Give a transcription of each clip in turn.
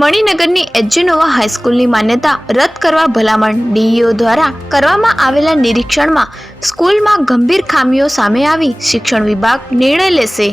મણિનગરની એજ્યુનોવા હાઈસ્કૂલની માન્યતા રદ કરવા ભલામણ ડીઈઓ દ્વારા કરવામાં આવેલા નિરીક્ષણમાં સ્કૂલમાં ગંભીર ખામીઓ સામે આવી. શિક્ષણ વિભાગ નિર્ણય લેશે.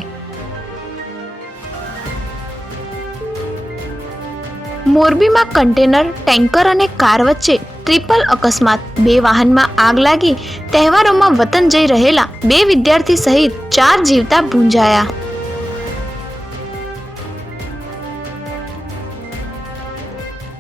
મોરબીમાં કન્ટેનર, ટેન્કર અને કાર વચ્ચે ટ્રિપલ અકસ્માત. બે વાહનમાં આગ લાગી. તહેવારોમાં વતન જઈ રહેલા બે વિદ્યાર્થી સહિત ચાર જીવતા ભૂંજાયા.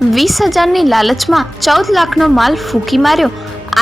વીસ હજારની લાલચમાં ચૌદ લાખનો માલ ફૂંકી માર્યો.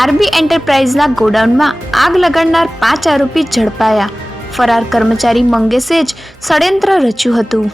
આરબી એન્ટરપ્રાઇઝના ગોડાઉનમાં આગ લગાડનાર પાંચ આરોપી ઝડપાયા. ફરાર કર્મચારી મંગેશે જ ષડયંત્ર રચ્યું હતું.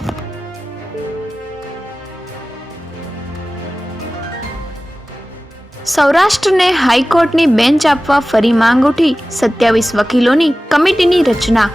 સૌરાષ્ટ્રને હાઈકોર્ટની બેન્ચ આપવા ફરી માંગ ઉઠી સત્યાવીસ વકીલોની કમિટીની રચના.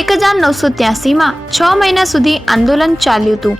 એક હજાર નવસો ત્યાસીમાં છ મહિના સુધી આંદોલન ચાલ્યું હતું.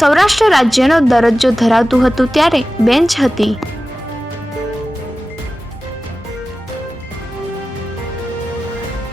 સૌરાષ્ટ્ર રાજ્યનો દરજ્જો ધરાવતું હતું ત્યારે બેન્ચ હતી.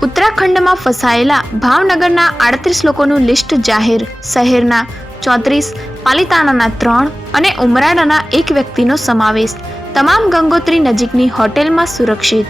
ઉત્તરાખંડમાં ફસાયેલા ભાવનગરના આડત્રીસ લોકોનું લિસ્ટ જાહેર. શહેરના ચોત્રીસ, પાલિતાણાના ત્રણ અને ઉમરાળાના એક વ્યક્તિનો સમાવેશ. તમામ ગંગોત્રી નજીકની હોટેલમાં સુરક્ષિત.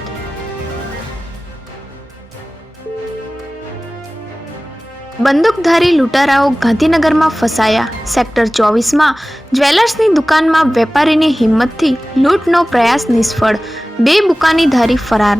બંદૂકધારી લૂંટારાઓ ગાંધીનગરમાં ફસાયા. સેક્ટર ચોવીસમાં જ્વેલર્સની દુકાનમાં વેપારીની હિંમતથી લૂંટનો પ્રયાસ નિષ્ફળ. બે બુકાનીધારી ફરાર.